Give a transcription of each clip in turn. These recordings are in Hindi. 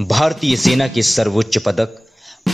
भारतीय सेना के सर्वोच्च पदक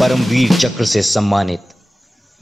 परमवीर चक्र से सम्मानित,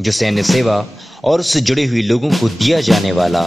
जो सैन्य सेवा और उससे जुड़े हुए लोगों को दिया जाने वाला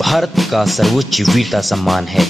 भारत का सर्वोच्च वीरता सम्मान है।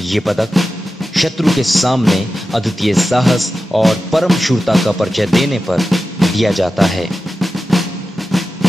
ये पदक शत्रु के सामने अद्वितीय साहस और परम शूरता का परिचय देने पर दिया जाता है।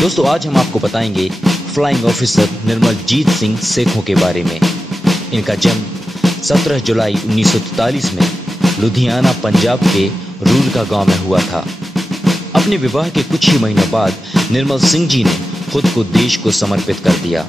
दोस्तों, आज हम आपको बताएँगे फ्लाइंग ऑफिसर निर्मल जीत सिंह सेखों के बारे में। इनका जन्म 17 जुलाई 1943 में लुधियाना पंजाब के रूरका गाँव में हुआ था। अपने विवाह के कुछ ही महीनों बाद निर्मल सिंह जी ने खुद को देश को समर्पित कर दिया।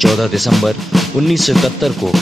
14 दिसंबर 1971 को,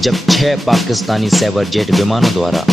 जब छह पाकिस्तानी सैवर जेट विमानों द्वारा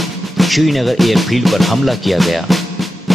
श्रीनगर एयरफील्ड पर हमला किया गया,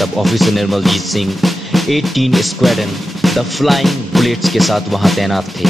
तब officer Nirmal Jit Singh 18 squadron the flying bullets के साथ वहाँ तैनात थे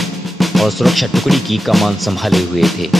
और सुरक्षा टुकड़ी की कमान संभाले हुए थे।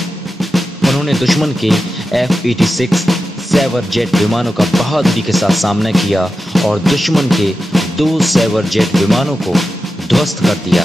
उन्होंने दुश्मन के F eighty six Sabre jet विमानों का बहादुरी के साथ सामना किया और दुश्मन के दो सैवर जेट विमानों को ध्वस्त कर दिया।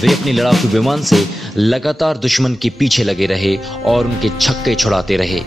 वे अपनी लड़ाकू विमान से लगातार दुश्मन के पीछे लगे रहे और उनके छक्के छुड़ाते रहे।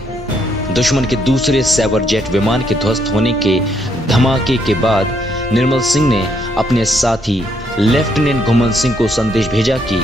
दुश्मन के दूसरे सैवर जेट विमान के ध्वस्त होने के धमाके के बाद निर्मल सिंह ने अपने साथी लेफ्टिनेंट घुमन सिंह को संदेश भेजा कि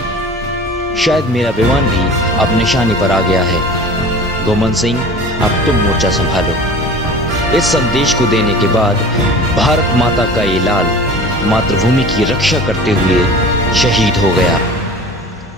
शायद मेरा विमान भी अब निशाने पर आ गया है। गोमन सिंह, अब तुम मोर्चा संभालो। इस संदेश को देने के बाद भारत माता का ये लाल मातृभूमि की रक्षा करते हुए शहीद हो गया।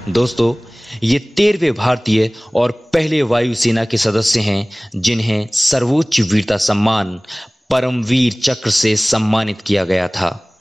दोस्तों, ये तेरहवे भारतीय और पहले वायुसेना के सदस्य हैं, जिन्हें सर्वोच्च वीरता सम्मान परमवीर चक्र से सम्मानित किया गया था।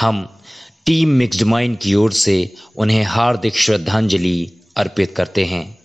हम टीम मिक्स्ड माइंड की ओर से उन्हें हार्दिक श्रद्धांजलि अर्पित करते हैं।